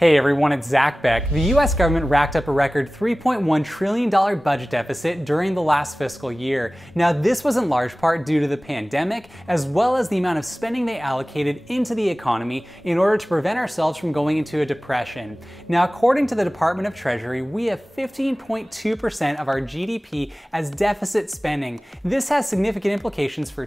Hey everyone, it's Zack Beck. The US government racked up a record $3.1 trillion budget deficit during the last fiscal year. Now, this was in large part due to the pandemic, as well as the amount of spending they allocated into the economy in order to prevent ourselves from going into a depression. Now, according to the Department of Treasury, we have 15.2% of our GDP as deficit spending. This has significant implications for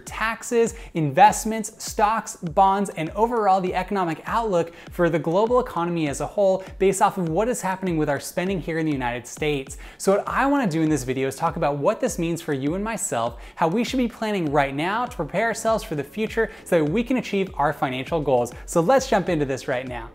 taxes, investments, stocks, bonds, and overall the economic outlook for the global economy as a a whole based off of what is happening with our spending here in the United States. So what I wanna do in this video is talk about what this means for you and myself, how we should be planning right now to prepare ourselves for the future so that we can achieve our financial goals. So let's jump into this right now.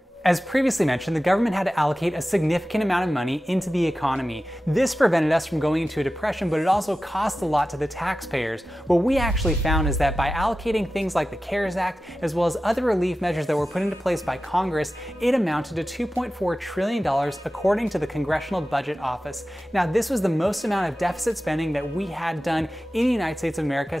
As previously mentioned, the government had to allocate a significant amount of money into the economy. This prevented us from going into a depression, but it also cost a lot to the taxpayers. What we actually found is that by allocating things like the CARES Act, as well as other relief measures that were put into place by Congress, it amounted to $2.4 trillion according to the Congressional Budget Office. Now, this was the most amount of deficit spending that we had done in the United States of America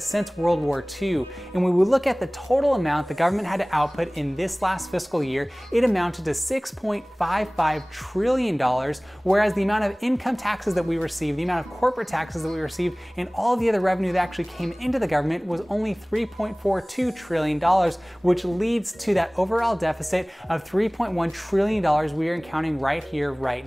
since World War II. And when we look at the total amount the government had to output in this last fiscal year, it amounted amounted to $6.55 trillion, whereas the amount of income taxes that we received, the amount of corporate taxes that we received, and all the other revenue that actually came into the government was only $3.42 trillion, which leads to that overall deficit of $3.1 trillion we are encountering right here, right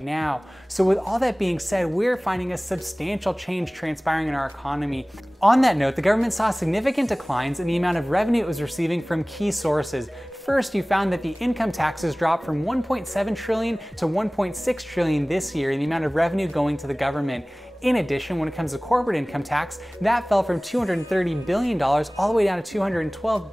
now. So with all that being said, we're finding a substantial change transpiring in our economy. On that note, the government saw significant declines in the amount of revenue it was receiving from key sources. First, you found that the income taxes dropped from 1.7 trillion to 1.6 trillion this year in the amount of revenue going to the government. In addition, when it comes to corporate income tax, that fell from $230 billion all the way down to $212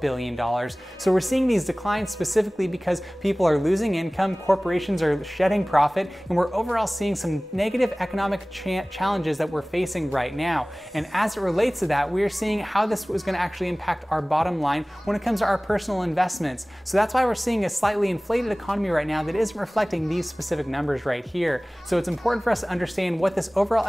billion. So we're seeing these declines specifically because people are losing income, corporations are shedding profit, and we're overall seeing some negative economic cha challenges that we're facing right now. And as it relates to that, we are seeing how this was gonna actually impact our bottom line when it comes to our personal investments. So that's why we're seeing a slightly inflated economy right now that isn't reflecting these specific numbers right here. So it's important for us to understand what this overall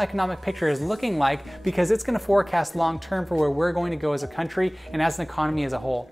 economic economic picture is looking like because it's going to forecast long term for where we're going to go as a country and as an economy as a whole.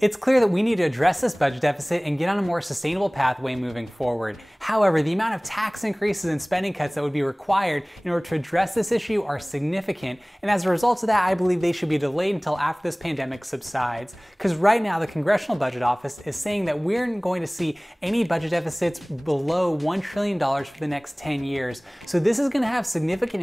It's clear that we need to address this budget deficit and get on a more sustainable pathway moving forward. However, the amount of tax increases and spending cuts that would be required in order to address this issue are significant, and as a result of that, I believe they should be delayed until after this pandemic subsides. Because right now, the Congressional Budget Office is saying that we're going to see any budget deficits below $1 trillion for the next 10 years. So this is going to have significant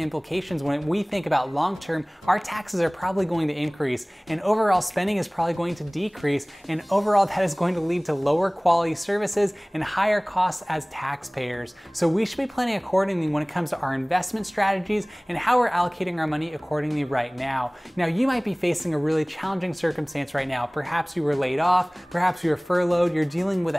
implications when we think about long term, our taxes are probably going to increase, and overall spending is probably going to decrease and overall that is going to lead to lower quality services and higher costs as taxpayers. So we should be planning accordingly when it comes to our investment strategies and how we're allocating our money accordingly right now. Now you might be facing a really challenging circumstance right now. Perhaps you were laid off, perhaps you were furloughed, you're dealing with a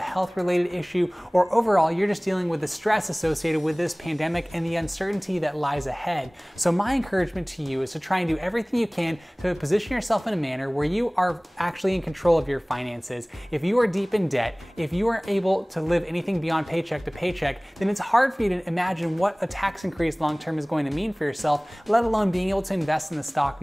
health related issue, or overall you're just dealing with the stress associated with this pandemic and the uncertainty that lies ahead. So my encouragement to you is to try and do everything you can to position yourself in a manner where you are actually in control of your finances, if you are deep in debt, if you are able to live anything beyond paycheck to paycheck, then it's hard for you to imagine what a tax increase long term is going to mean for yourself, let alone being able to invest in the stock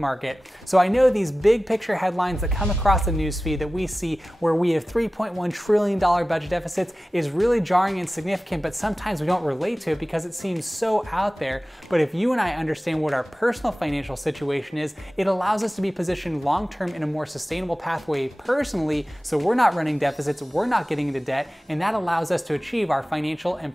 market. So I know these big picture headlines that come across the newsfeed that we see where we have $3.1 trillion budget deficits is really jarring and significant, but sometimes we don't relate to it because it seems so out there. But if you and I understand what our personal financial situation is, it allows us to be positioned long term in a more sustainable pathway personally so we're not running deficits, we're not getting into debt, and that allows us to achieve our financial and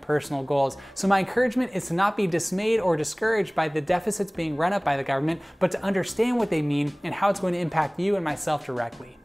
personal goals. So my encouragement is to not be dismayed or discouraged by the deficits being run up by the government, but to understand what they mean and how it's going to impact you and myself directly.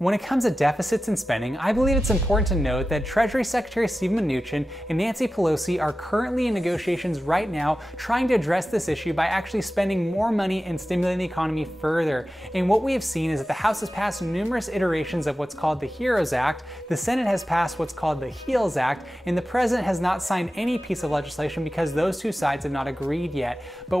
When it comes to deficits and spending, I believe it's important to note that Treasury Secretary Steve Mnuchin and Nancy Pelosi are currently in negotiations right now trying to address this issue by actually spending more money and stimulating the economy further. And what we have seen is that the House has passed numerous iterations of what's called the HEROES Act, the Senate has passed what's called the HEALS Act, and the President has not signed any piece of legislation because those two sides have not agreed yet. But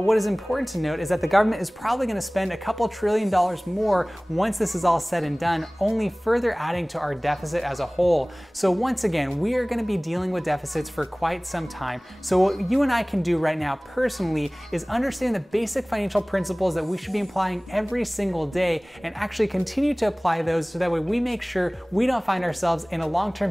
what is important to note is that the government is probably going to spend a couple trillion dollars more once this is all said and done only further adding to our deficit as a whole. So once again, we are gonna be dealing with deficits for quite some time. So what you and I can do right now personally is understand the basic financial principles that we should be applying every single day and actually continue to apply those so that way we make sure we don't find ourselves in a long-term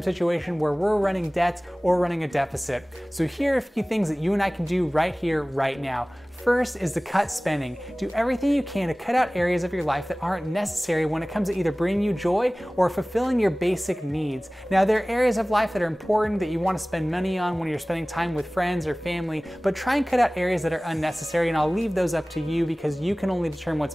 situation where we're running debts or running a deficit. So here are a few things that you and I can do right here, right now. First is to cut spending. Do everything you can to cut out areas of your life that aren't necessary when it comes to either bringing you joy or fulfilling your basic needs. Now, there are areas of life that are important that you want to spend money on when you're spending time with friends or family, but try and cut out areas that are unnecessary, and I'll leave those up to you because you can only determine what's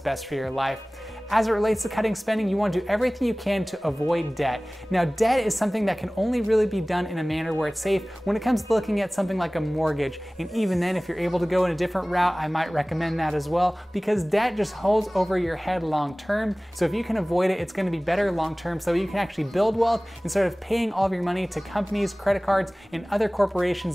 best for your life. As it relates to cutting spending, you want to do everything you can to avoid debt. Now, debt is something that can only really be done in a manner where it's safe when it comes to looking at something like a mortgage. And even then, if you're able to go in a different route, I might recommend that as well because debt just holds over your head long term. So if you can avoid it, it's going to be better long term so you can actually build wealth instead of paying all of your money to companies, credit cards, and other corporations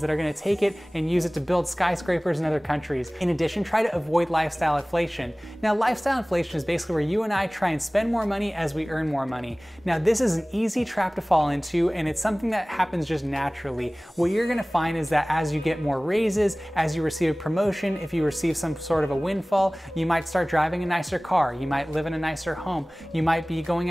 that are going to take it and use it to build skyscrapers in other countries. In addition, try to avoid lifestyle inflation. Now, lifestyle inflation is basically where you and I try and spend more money as we earn more money. Now this is an easy trap to fall into and it's something that happens just naturally. What you're gonna find is that as you get more raises, as you receive a promotion, if you receive some sort of a windfall, you might start driving a nicer car, you might live in a nicer home, you might be going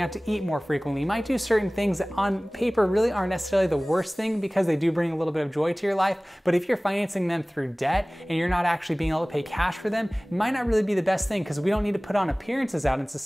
out to eat more frequently, you might do certain things that on paper really aren't necessarily the worst thing because they do bring a little bit of joy to your life, but if you're financing them through debt and you're not actually being able to pay cash for them, it might not really be the best thing because we don't need to put on appearances out in society.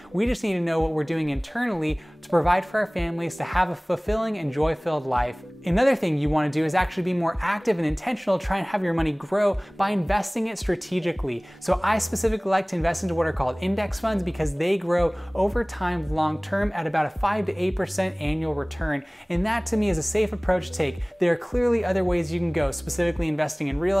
We just need to know what we're doing internally to provide for our families to have a fulfilling and joy-filled life. Another thing you want to do is actually be more active and intentional, try and have your money grow by investing it strategically. So I specifically like to invest into what are called index funds because they grow over time long term at about a 5 to 8% annual return. And that to me is a safe approach to take. There are clearly other ways you can go, specifically investing in real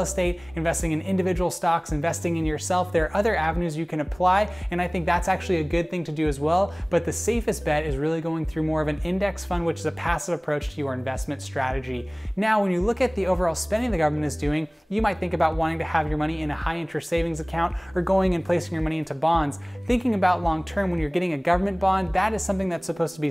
estate, investing in individual stocks, investing in yourself. There are other avenues you can apply, and I think that's actually a good thing to do as well. But the safest bet is really going through more of an index fund, which is a passive approach to your investment strategy strategy. Now, when you look at the overall spending the government is doing, you might think about wanting to have your money in a high interest savings account or going and placing your money into bonds. Thinking about long term, when you're getting a government bond, that is something that's supposed to be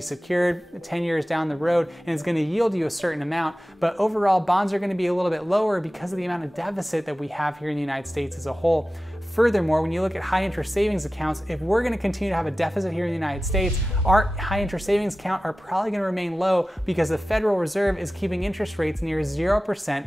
secured 10 years down the road and it's going to yield you a certain amount. But overall, bonds are going to be a little bit lower because of the amount of deficit that we have here in the United States as a whole. Furthermore, when you look at high interest savings accounts, if we're gonna continue to have a deficit here in the United States, our high interest savings account are probably gonna remain low because the Federal Reserve is keeping interest rates near 0%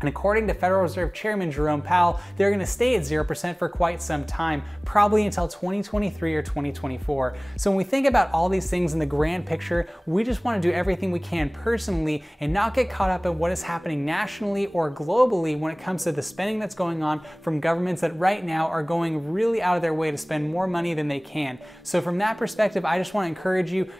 and according to Federal Reserve Chairman Jerome Powell, they're going to stay at 0% for quite some time, probably until 2023 or 2024. So when we think about all these things in the grand picture, we just want to do everything we can personally and not get caught up in what is happening nationally or globally when it comes to the spending that's going on from governments that right now are going really out of their way to spend more money than they can. So from that perspective, I just want to encourage you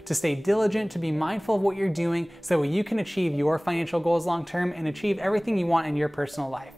to stay diligent, to be mindful of what you're doing so you can achieve your financial goals long term and achieve everything you want in your personal life.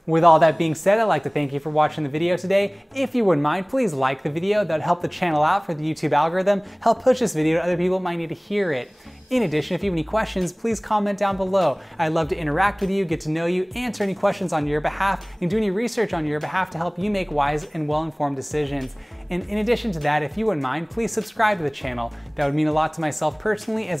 With all that being said, I'd like to thank you for watching the video today. If you wouldn't mind, please like the video. That'd help the channel out for the YouTube algorithm, help push this video to other people who might need to hear it. In addition, if you have any questions, please comment down below. I'd love to interact with you, get to know you, answer any questions on your behalf, and do any research on your behalf to help you make wise and well-informed decisions. And in addition to that, if you wouldn't mind, please subscribe to the channel. That would mean a lot to myself personally as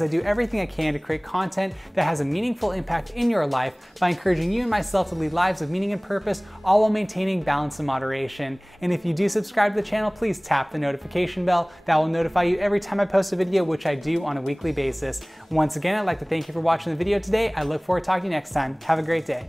I do everything I can to create content that has a meaningful impact in your life by encouraging you and myself to lead lives of meaning and purpose, all while maintaining balance and moderation. And if you do subscribe to the channel, please tap the notification bell. That will notify you every time I post a video, which I do on a weekly basis. Once again, I'd like to thank you for watching the video today. I look forward to talking to you next time. Have a great day.